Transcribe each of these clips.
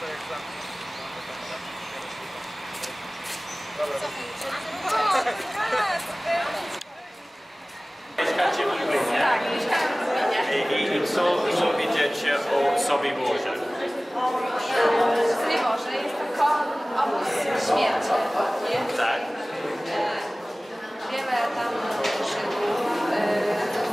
for example.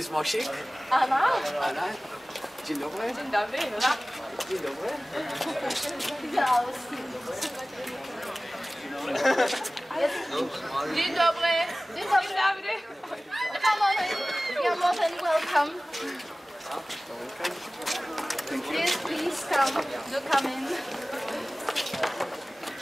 My name is Moshe. Anna. Anna. Dzień dobry. Dzień dobry. Dzień dobry. Dzień dobry. Dzień dobry. Come on in. You're more than welcome. Please, please come. Do come in.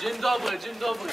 Dzień dobry, dzień dobry.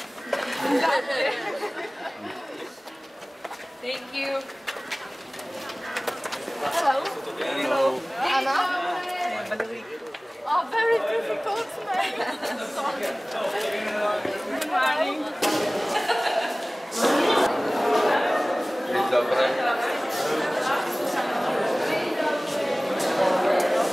Thank you. Hello. Hello. Anna. Oh, very difficult. Good morning.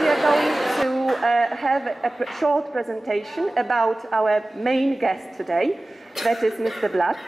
We are going to uh, have a pr- short presentation about our main guest today, that is Mr. Blatt.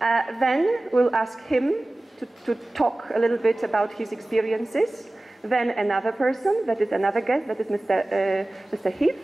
Uh, then we'll ask him to, to talk a little bit about his experiences. Then another person, that is another guest, that is Mr. Uh, Mr. Heath.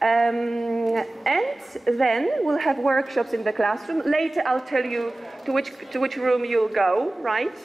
Um, and then we'll have workshops in the classroom. Later, I'll tell you to which, to which room you'll go, right?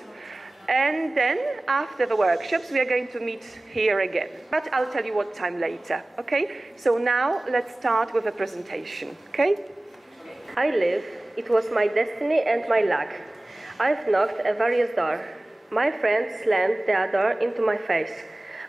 And then after the workshops, we are going to meet here again. But I'll tell you what time later, okay? So now let's start with a presentation, okay? I live, it was my destiny and my luck. I've knocked at various doors. My friend slammed the door into my face,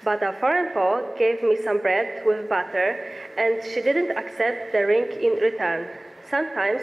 but a foreign paw gave me some bread with butter, and she didn't accept the ring in return. Sometimes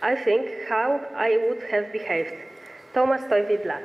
I think how I would have behaved. Thomas Toivi Blatt.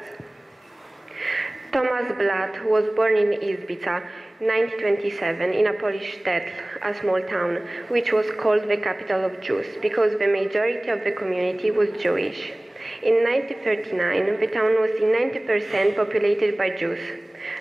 Thomas Blatt was born in Izbica, 1927, in a Polish shtetl, a small town, which was called the capital of Jews because the majority of the community was Jewish. In 1939, the town was in 90% populated by Jews.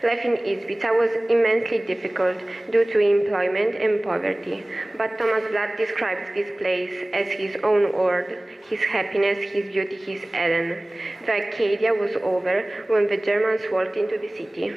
Life in Izbica was immensely difficult due to employment and poverty, but Thomas Blatt describes this place as his own world, his happiness, his beauty, his Eden. The Arcadia was over when the Germans walked into the city.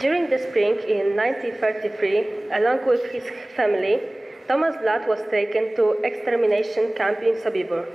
During the spring in 1933, along with his family, Thomas Blatt was taken to extermination camp in Sobibor.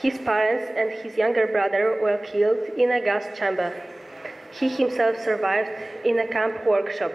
His parents and his younger brother were killed in a gas chamber. He himself survived in a camp workshop.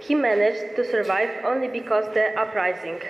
He managed to survive only because of the uprising.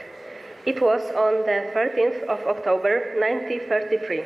It was on the 13th of October 1933.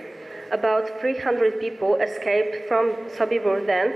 About 300 people escaped from Sobibor then,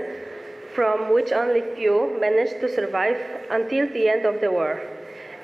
from which only few managed to survive until the end of the war.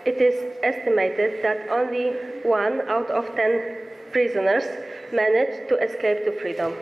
It is estimated that only one out of ten prisoners managed to escape to freedom.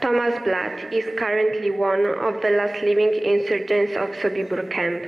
Thomas Blatt is currently one of the last living insurgents of Sobibor camp.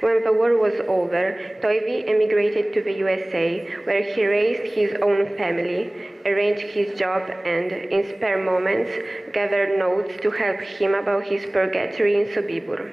When the war was over, Toivi emigrated to the USA, where he raised his own family, arranged his job, and, in spare moments, gathered notes to help him about his purgatory in Sobibor.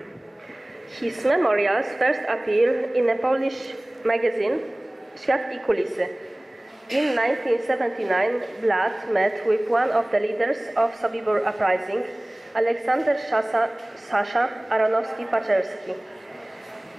His memorials first appeared in a Polish magazine, Świat i Kulisy. In 1979, Blatt met with one of the leaders of Sobibor uprising, Alexander Sasa, Sasha Aronowski-Paczerski.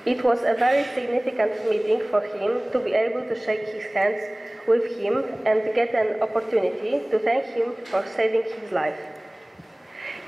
It was a very significant meeting for him to be able to shake his hands with him and get an opportunity to thank him for saving his life.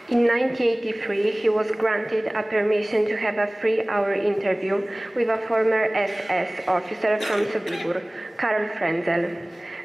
In 1983, he was granted a permission to have a three-hour interview with a former SS officer from Sobibor, Karl Frenzel.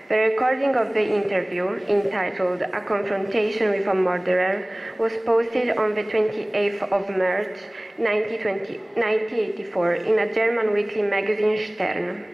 The recording of the interview, entitled A Confrontation with a Murderer, was posted on the 28th of March 1984 in a German weekly magazine Stern.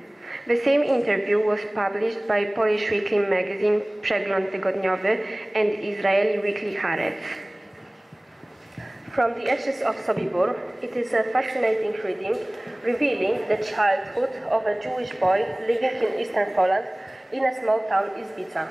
The same interview was published by Polish weekly magazine Przegląd Tygodniowy and Israeli weekly Haaretz. From the Ashes of Sobibor, it is a fascinating reading revealing the childhood of a Jewish boy living in eastern Poland in a small town Izbica.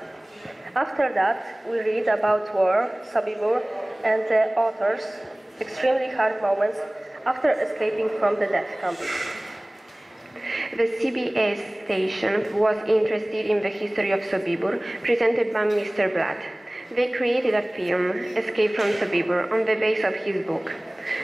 After that, we read about war, Sobibor, and the author's extremely hard moments after escaping from the death camp. The CBS station was interested in the history of Sobibor, presented by Mr. Blatt. They created a film, Escape from Sobibor, on the base of his book.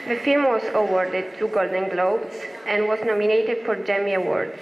The film was awarded two Golden Globes and was nominated for Emmy Awards.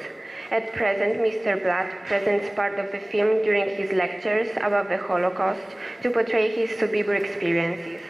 At present, Mr. Blatt presents part of the film during his lectures about the Holocaust to portray his Sobibor experiences.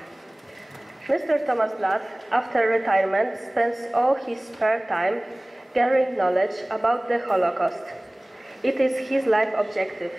Mr. Thomas Blatt, after retirement, spends all his spare time gathering knowledge about the Holocaust. It is his life objective.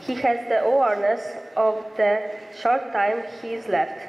He has the awareness of the short time he is left.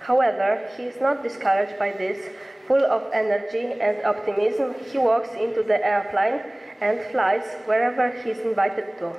However, he is not discouraged by this. Full of energy and optimism, he walks into the airplane and flies wherever he is invited to.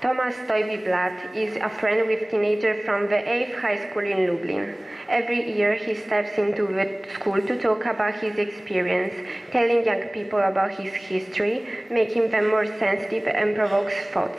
Thomas Toivi Blatt is a friend with teenager from the 8th High School in Lublin. Every year he steps into the school to talk about his experience, telling young people about his history, making them more sensitive and provokes thoughts.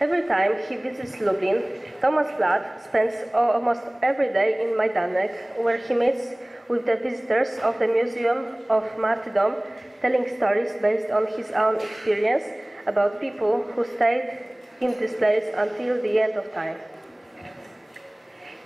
Every time he visits Lublin, Thomas Blatt spends almost every day in Majdanek, where he meets with the visitors of the Museum of Martyrdom, telling stories based on his own experience about people who stayed in this place until the end of time.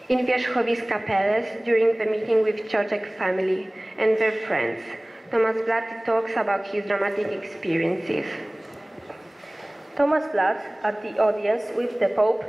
In Wierzchowiska Palace, during the meeting with Czocek family and their friends, Thomas Blatt talks about his dramatic experiences. Thomas Blatt at the audience with the Pope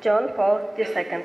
John Paul II.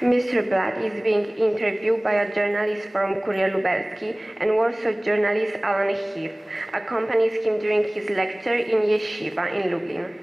Mr. Blatt is being interviewed by a journalist from Kurier Lubelski and Warsaw journalist Alan Heath accompanies him during his lecture in Yeshiva in Lublin.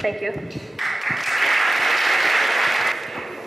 Thank you.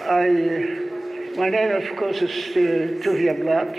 I, my name, of course, is uh, Tuvia Blatt.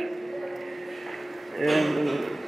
And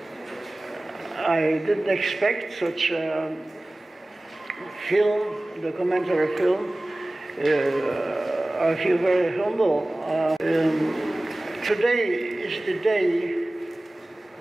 I didn't expect such a film, documentary film. Uh, I feel very humble. Uh, um, today is the day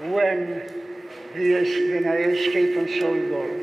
when, when I escaped from Sobibor.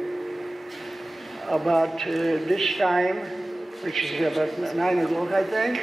About uh, this time, which is about nine o'clock, I think,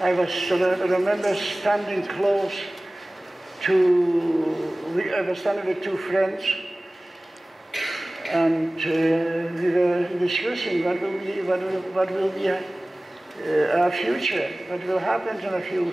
I was remember standing close to, I was standing with two friends, and uh, we were discussing what will be, what will, what will be uh, our future, what will happen in a few,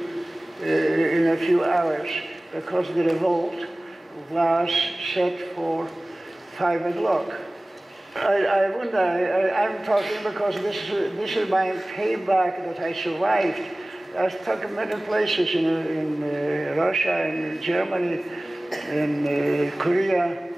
uh, in a few hours, because the revolt was set for five o'clock. I, I wonder, I, am talking because this is, this is my payback that I survived. I've talked many places in, in uh, Russia, in Germany, in uh, Korea,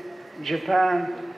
Japan.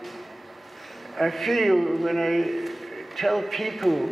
I feel when I tell people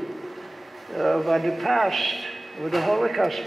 uh, about the past, with the Holocaust,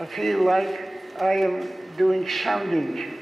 I feel like I am doing something,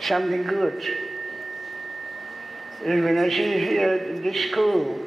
something good. And when I see here in this school,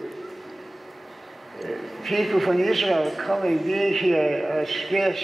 uh, people from Israel coming, being here as guests,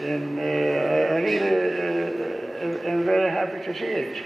and uh, I really uh, am very happy to see it.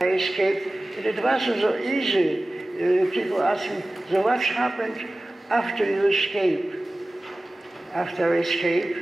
I escaped, it wasn't so easy. Uh, people ask me, so what's happened after you escape? After I escape,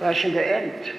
was in the end,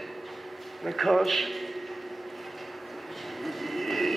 because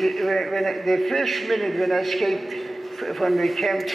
when, when the first minute when I escaped from the camp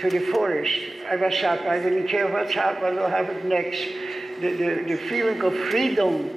to the forest, I was up. I didn't care what's happened, what will happen next. The, the, the feeling of freedom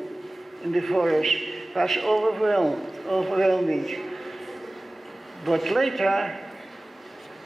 in the forest was overwhelmed, overwhelming. But later,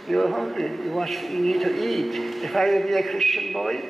you're hungry. You, you need to eat. If I would be a Christian boy,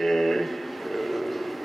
uh,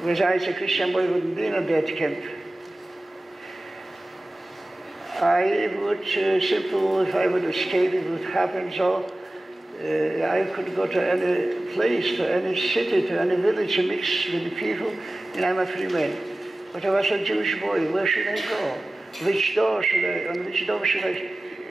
was a Christian boy wouldn't be in a death camp. I would uh, simple, if I would escape, it would happen so. Uh, I could go to any place, to any city, to any village and mix with the people, and I'm a free man. But I was a Jewish boy, where should I go? Which door should I, on which door should I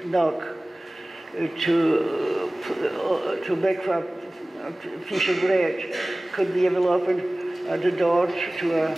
knock uh, to, uh, to beg for a piece of bread? Could be devil open uh, the door to a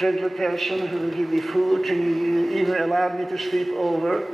friendly person who will give me food and even allowed me to sleep over?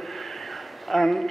And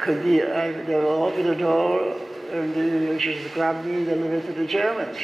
could be, uh, they open the door and they just grab me and deliver to the Germans.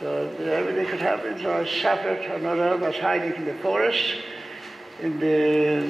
So everything could happen. So I suffered. Another was hiding in the forest, in the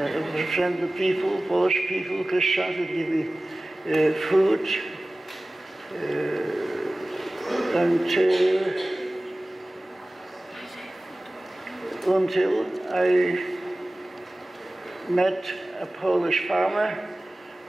uh, friendly people, Polish people, Christians would give me uh, food. Uh, and uh, until I met a Polish farmer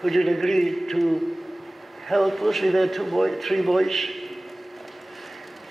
who did agree to help us. We had two boy, three boys.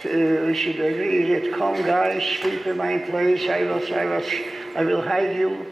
Uh, we should agree that come guys, sleep in my place. I will, I I will hide you,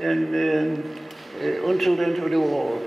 and um, uh, until then to the wall.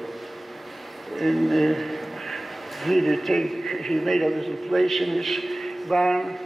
And uh, he did take, he made a little place in his barn,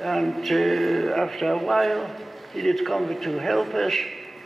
and uh, after a while, he did come to help us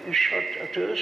and shot at us.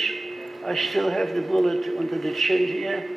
I still have the bullet under the chin here,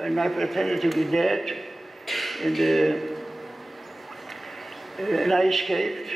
and I pretended to be dead. And, uh, and I escaped,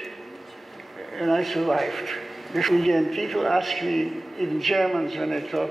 and I survived. Again, people ask me in Germans when I talk,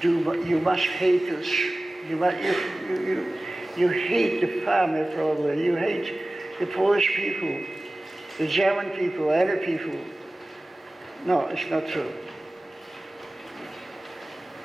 do, you must hate us. You, must, you, you, you, you hate the farmer probably. You hate the Polish people, the German people, other people. No, it's not true.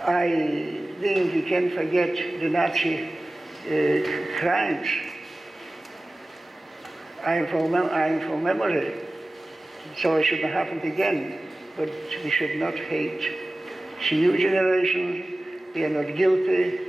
I think we can forget the Nazi uh, crimes. I am, from mem- I am from memory, so it shouldn't happen again. But we should not hate. It's a new generation, they are not guilty,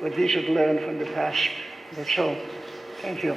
but we should learn from the past. That's all. Thank you.